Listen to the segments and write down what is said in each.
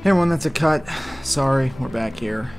Hey everyone, that's a cut. Sorry, we're back here.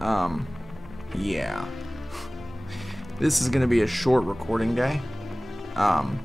Um, yeah. This is gonna be a short recording day. Um,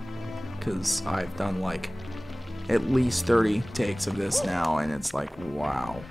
because I've done like at least 30 takes of this now, and it's like, wow.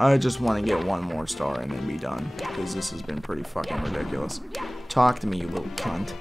I just want to get one more star and then be done, because this has been pretty fucking ridiculous. Talk to me, you little cunt.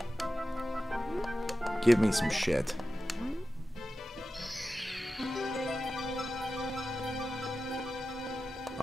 Give me some shit.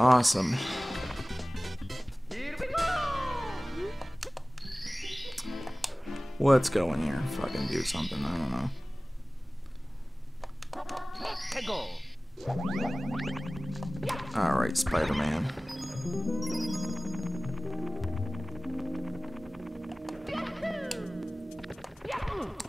Awesome. Let's go in here. Fucking do something. I don't know. Alright, Spider-Man.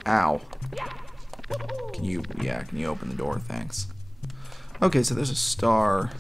Ow. Can you, yeah, can you open the door? Thanks. Okay, so there's a star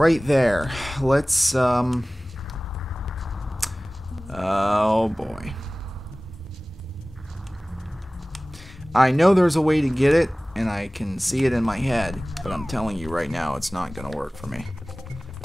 right there. Let's, um... Oh, boy. I know there's a way to get it, and I can see it in my head, but I'm telling you right now, it's not going to work for me.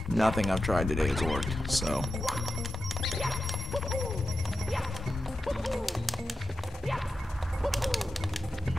Nothing I've tried today has worked, so...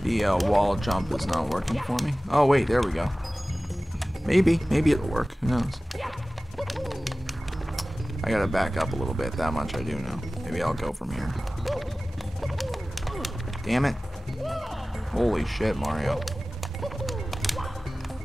The uh, wall jump is not working for me. Oh, wait, there we go. Maybe. Maybe it'll work. Who knows? I gotta back up a little bit. That much I do know. Maybe I'll go from here. Damn it. Holy shit, Mario.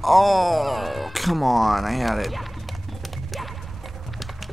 Oh, come on. I had it.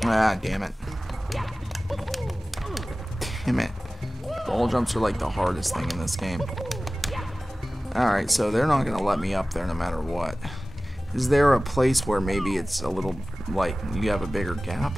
Ah, damn it. Damn it. Wall jumps are like the hardest thing in this game. Alright, so they're not going to let me up there no matter what. Is there a place where maybe it's a little, like, you have a bigger gap?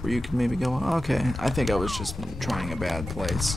Where you can maybe go, okay, I think I was just trying a bad place.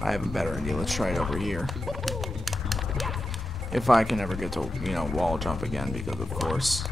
I have a better idea, let's try it over here. If I can ever get to, you know, wall jump again, because of course.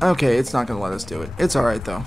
Okay, it's not to let us do it. It's alright, though.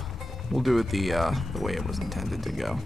We'll do it the, uh, the way it was intended to go.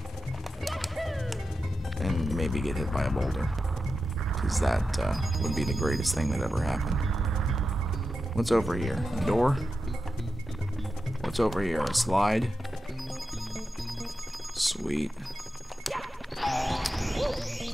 And maybe get hit by a boulder because that uh, would be the greatest thing that ever happened. What's over here? A door? What's over here? A slide? Sweet.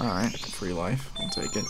Alright, free life. I'll take it.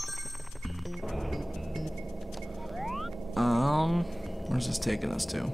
Um, where's this taking us to?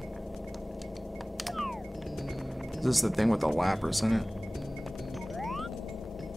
Is this the thing with the Lapras in it?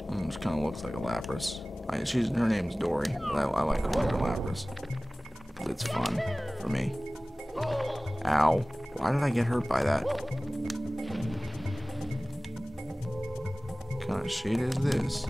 Mm, which kind of looks like a Lapras. I, she's her name's Dory, I, I like calling her. It's fun for me. Ow! Why did I get hurt by that? What kind of shit is this?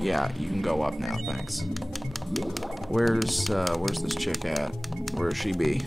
Yeah, you can go up now. Thanks. Where's uh, where's this chick at? Where's she be?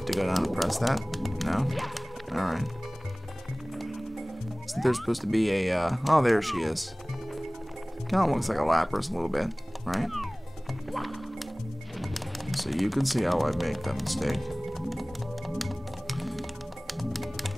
have to go down and press that? No? Alright. Isn't there supposed to be a, uh, oh, there she is. Kind of looks like a Lapras a little bit, right? So you can see how I make that mistake.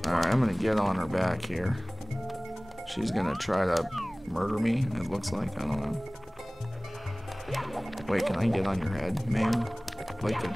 Alright, I'm gonna get on her back here. She's gonna try to murder me, it looks like. I don't know. Wait, can I get on your head, man? Like to...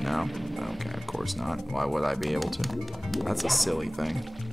No? Okay, of course not. Why would I be able to? That's a silly thing.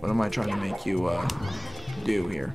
What am I trying to make you, uh, do here?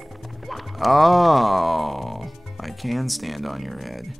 Oh! I can stand on your head.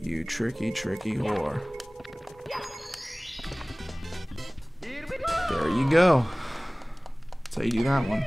You tricky, tricky whore. There you go. That's how you do that one.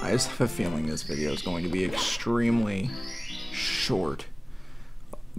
I just have a feeling this video is going to be extremely short.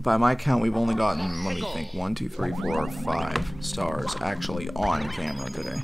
By my count, we've only gotten, let me think, one, two, three, four, five stars actually on camera today.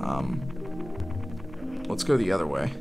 Um, let's go the other way.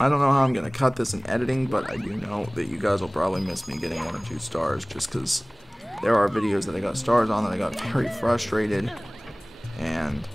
I don't know how I'm going to cut this in editing, but I do know that you guys will probably miss me getting one or two stars just because there are videos that I got stars on that I got very frustrated and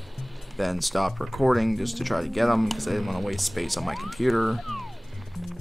then stopped recording just to try to get them because I didn't want to waste space on my computer.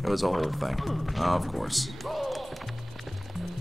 It was a whole thing. Of course.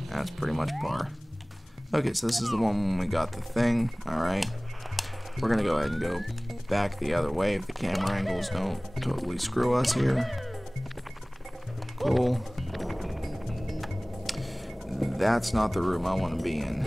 That's pretty much par. Okay, so this is the one when we got the thing. Alright. We're gonna go ahead and go back the other way if the camera angles don't totally screw us here. Cool. That's not the room I want to be in.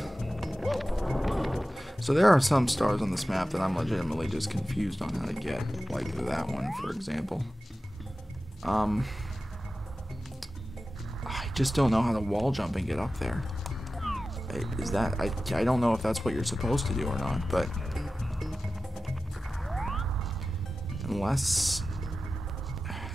So there are some stars on this map that I'm legitimately just confused on how to get. Like that one, for example. Um, just don't know how to wall jump and get up there. Is that... I, I don't know if that's what you're supposed to do or not, but... Unless...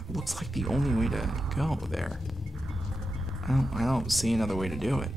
Looks like the only way to go there. I don't, I don't see another way to do it.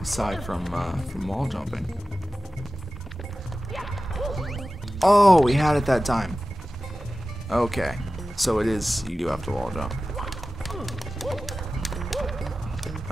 Aside from, uh, from wall jumping. Oh, we had it that time. Okay. So it is, you do have to wall jump.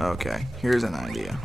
Okay, here's an idea.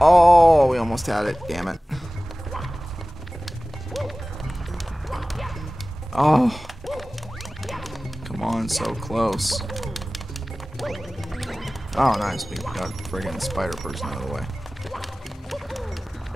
Oh, we almost had it. Damn it. Oh. Come on, so close. Oh, nice. We got friggin' spider person out of the way.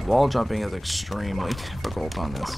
Wall jumping is extremely difficult on this.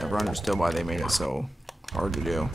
Never understood why they made it so hard to do.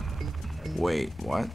Wait, what?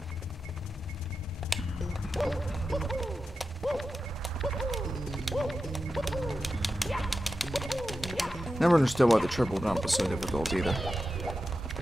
Never understood why the triple jump was so difficult either.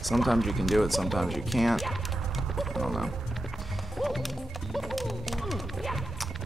Sometimes you can do it, sometimes you can't. I don't know.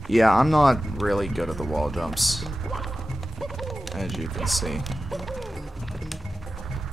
Yeah, I'm not really good at the wall jumps. As you can see.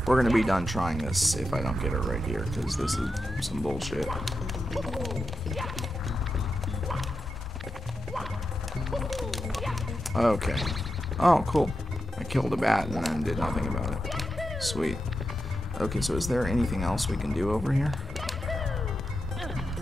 We're gonna be done trying this if I don't get it right here, because this is some bullshit. Okay. Oh, cool. I killed a bat and then did nothing about it. Sweet. Okay, so is there anything else we can do over here?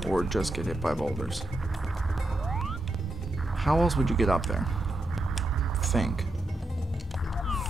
Or just get hit by boulders? How else would you get up there? Think.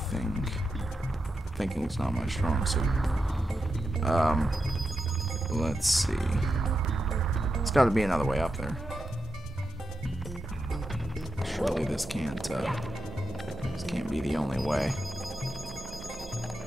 Think. Thinking is not my strong suit. Um, let's see. It's got to be another way up there. Surely this can't, uh, this can't be the only way.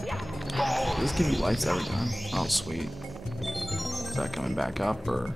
Does this give you lights every time? Oh, sweet. Is that coming back up, or...?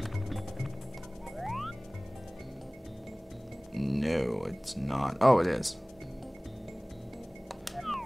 No, it's not. Oh, it is.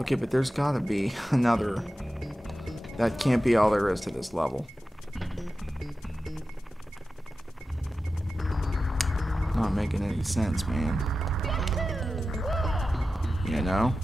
Okay, but there's gotta be another... That can't be all there is to this level. Not making any sense, man. You know?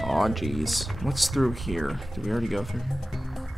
Aw, oh, jeez. What's through here? Did we already go through here?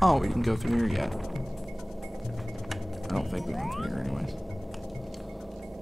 Oh, we didn't go through here yet. I don't think we went through here anyways.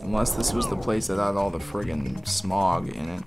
Unless this was the place that had all the friggin' smog in it.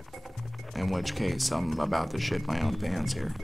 In which case, I'm about to shit my own pants here.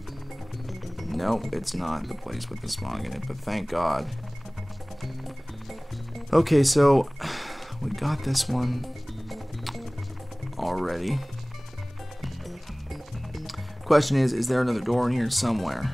Nope, it's not the place with the smog in it, but thank God. Okay, so we got this one already. Question is, is there another door in here somewhere?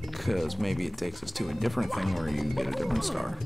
Because maybe it takes us to a different thing where you get a different star.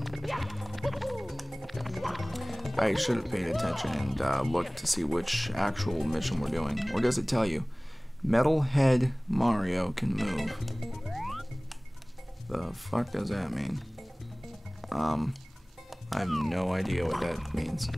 I should have paid attention and uh, looked to see which actual mission we're doing. Or does it tell you? Metalhead Mario can move. The fuck does that mean? Um, I have no idea what that means.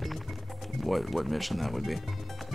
What what mission that would be.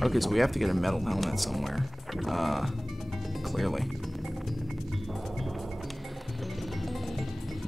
Okay, so we have to get a metal helmet somewhere. Uh, clearly.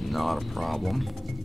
Not a problem.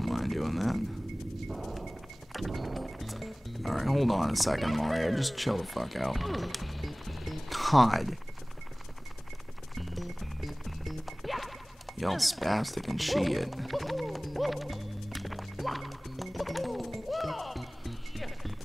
Don't mind doing that. Alright, hold on a second, Mario. Just chill the fuck out. God. Y'all spastic and shit.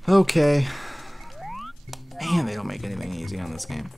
Okay. Man, they don't make anything easy on this game.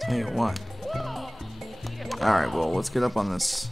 Tell you what. Alright, well, let's get up on this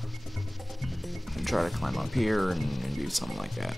and try to climb up here and something like that.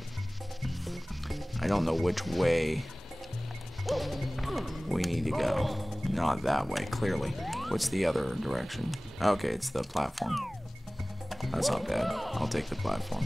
I don't know which way we need to go. Not that way, clearly. What's the other direction? Okay, it's the platform. That's not bad. I'll take the platform.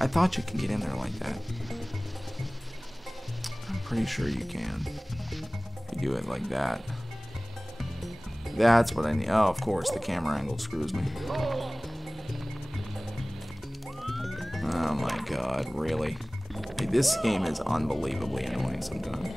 I thought you could get in there like that. I'm pretty sure you can. You do it like that. That's what I need. Oh, of course, the camera angle screws me. Oh my god, really? This game is unbelievably annoying sometimes.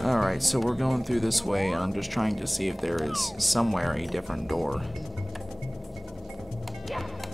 Alright, so we're going through this way, and I'm just trying to see if there is somewhere a different door.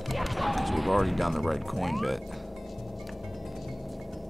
Because we've already done the red coin bit.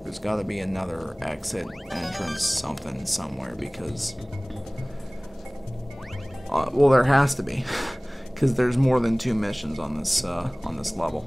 There's got to be another exit, entrance, something somewhere, because... Uh, well, there has to be. Because there's more than two missions on this, uh, on this level.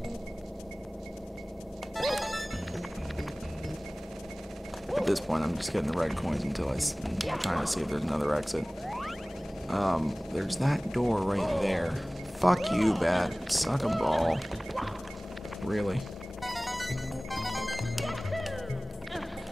At this point, I'm just getting the red coins until I, am trying to see if there's another exit. Um, there's that door right there. Fuck you, bat. Suck a ball. Really?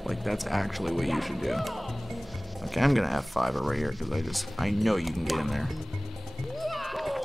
Like, that's actually what you should do. Okay, I'm gonna F5 it right here, because I just, I know you can get in there.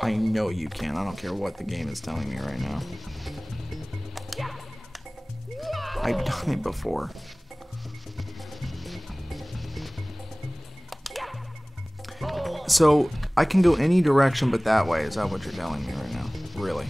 I know you can. I don't care what the game is telling me right now. I've done it before. So, I can go any direction but that way. Is that what you're telling me right now? Really?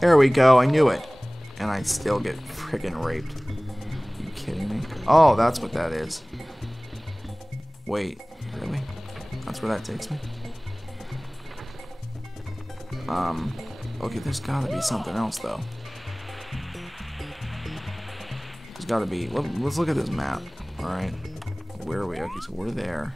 There we go. I knew it. And I still get friggin' raped. Are you kidding me? Oh, that's what that is. Wait. Really? That's where that takes me? Um, okay, there's gotta be something else, though. There's gotta be... Let, us look at this map, alright? where are we? Okay, so we're there.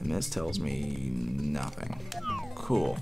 And this tells me nothing. Cool.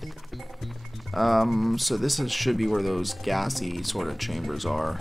Um, so this is, should be where those gassy sort of chambers are.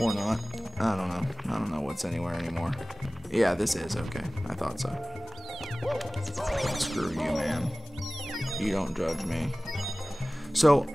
Or not. I don't know. I don't know what's anywhere anymore. Yeah, this is. Okay. I thought so. screw you, man. You don't judge me. So,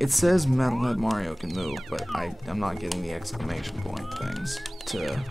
it says Metalhead Mario can move, but I, I'm not getting the exclamation point things to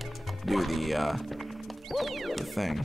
do the, uh, the thing.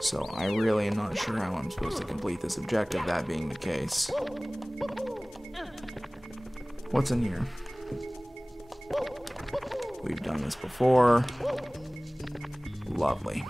So I really am not sure how I'm supposed to complete this objective, that being the case. What's in here? We've done this before. Lovely.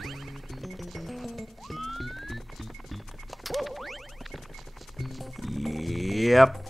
Yep.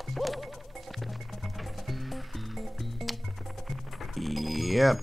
Yep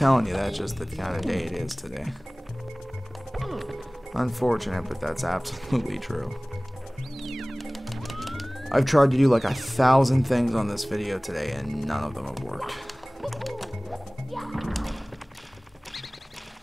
telling you, that's just the kind of day it is today. Unfortunate, but that's absolutely true. I've tried to do like a thousand things on this video today, and none of them have worked.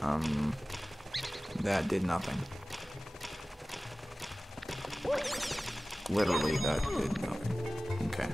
Um, that did nothing. Literally, that did nothing. Okay.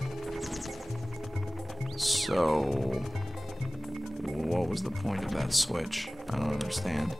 So what was the point of that switch? I don't understand.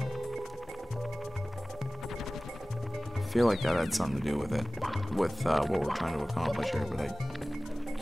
I feel like that had something to do with it, with uh, what we're trying to accomplish here, but I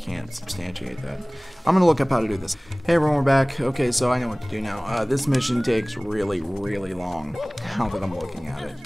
can't substantiate that. I'm gonna look up how to do this. Hey everyone, we're back. Okay, so I know what to do now. Uh, this mission takes really, really long, now that I'm looking at it.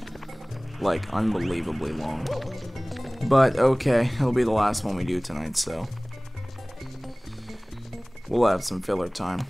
Like, unbelievably long. But, okay, it'll be the last one we do tonight, so... We'll have some filler time.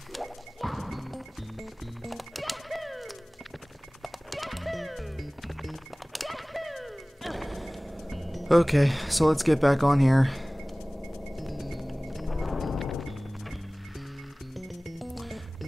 Okay, so let's get back on here.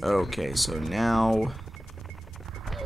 Okay, so now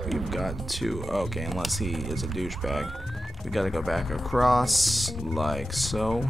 we've got to, okay, unless he is a douchebag, we gotta go back across, like so.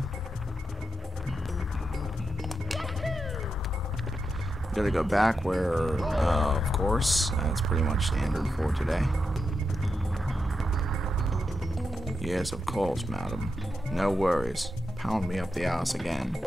Gotta go back where, uh, of course, that's pretty much standard for today. Yes, of course, madam. No worries. Pound me up the ass again.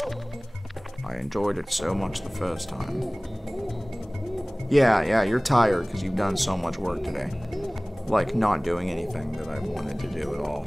I enjoyed it so much the first time. Yeah, yeah, you're tired because you've done so much work today. Like, not doing anything that I wanted to do at all.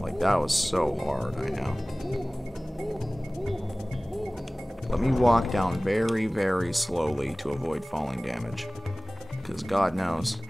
Like, that was so hard, I know. Let me walk down very, very slowly to avoid falling damage. Because God knows,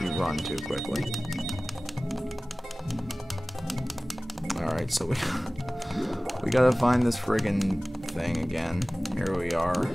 you run too quickly. Alright, so we we gotta find this friggin' thing again. Here we are.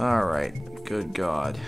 Alright, good god.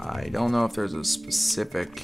I don't know if there's a specific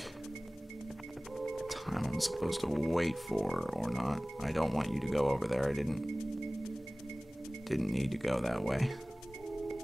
time I'm supposed to wait for or not. I don't want you to go over there. I didn't didn't need to go that way.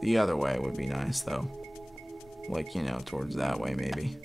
The other way would be nice though. Like, you know, towards that way maybe.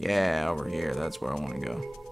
Yeah, over here. That's where I want to go.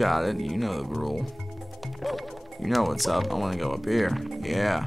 Got it. You know the rule. You know what's up. I want to go up here. Yeah.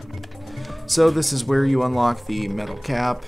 So this is where you unlock the metal cap,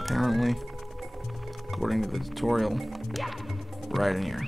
apparently. According to the tutorial. Right in here.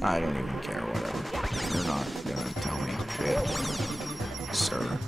I don't even care, whatever. You're not gonna tell me shit, sir.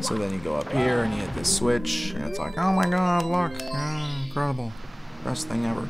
So then you go up here and you hit this switch, and it's like, oh my god, look, yeah, incredible, best thing ever.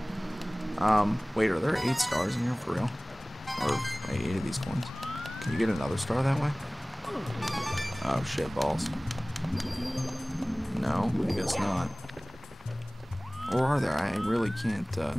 Um, wait, are there eight stars in here for real? Or eight of these coins? Can you get another star that way? Oh shit, balls. No, I guess not. Or are there? I really can't, uh,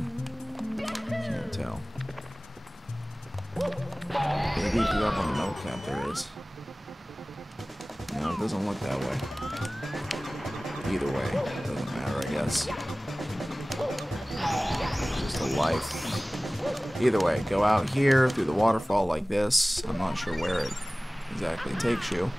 can't tell. Maybe if you up on the metal cap, there is. No, it doesn't look that way. Either way, doesn't matter, I guess. Just a life. Either way, go out here through the waterfall like this. I'm not sure where it exactly takes you.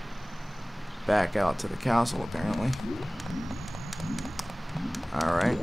Back out to the castle, apparently. Alright.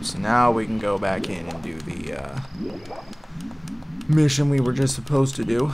So now we can go back in and do the, uh, mission we were just supposed to do.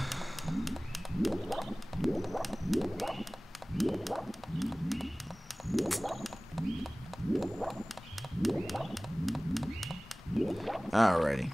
Alrighty.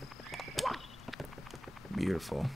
Beautiful.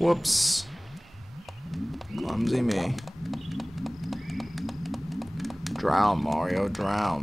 Whoops. Clumsy me. Drown, Mario, drown.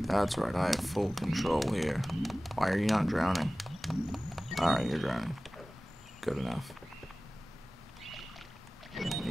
That's right, I have full control here. Why are you not drowning? Alright, you're drowning. Good enough.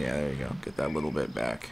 Yeah, there you go. Get that little bit back.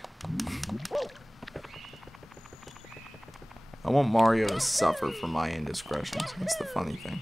I want Mario to suffer for my indiscretions. That's the funny thing.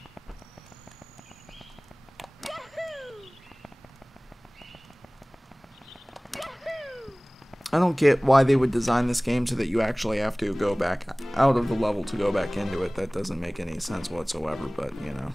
I don't get why they would design this game so that you actually have to go back out of the level to go back into it. That doesn't make any sense whatsoever, but you know.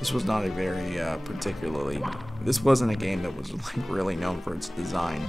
This was not a very uh, particularly... This wasn't a game that was like really known for its design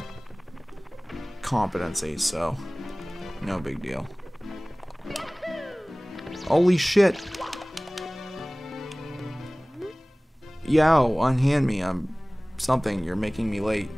competency, so no big deal. Holy shit! Yow, unhand me. I'm something. You're making me late.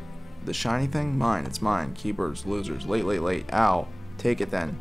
The shiny thing? Mine. It's mine. Keepers, losers. Late, late, late. Ow. Take it then.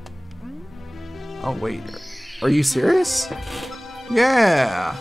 Oh, wait. Are you serious? Yeah.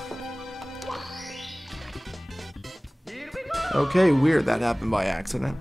Okay, weird. That happened by accident.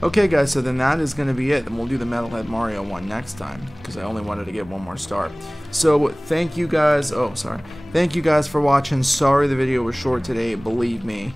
Okay guys, so then that is going to be it. And we'll do the Metalhead Mario one next time. Because I only wanted to get one more star. So, thank you guys. Oh, sorry. Thank you guys for watching. Sorry the video was short today. Believe me,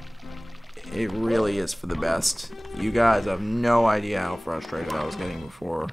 it really is for the best. You guys have no idea how frustrated I was getting before.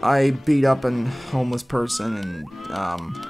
I beat up a homeless person and um,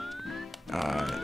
uh,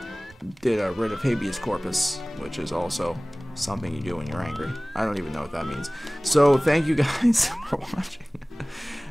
did a writ of habeas corpus, which is also something you do when you're angry. I don't even know what that means. So thank you guys for watching.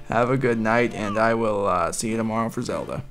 Have a good night, and I will uh, see you tomorrow for Zelda.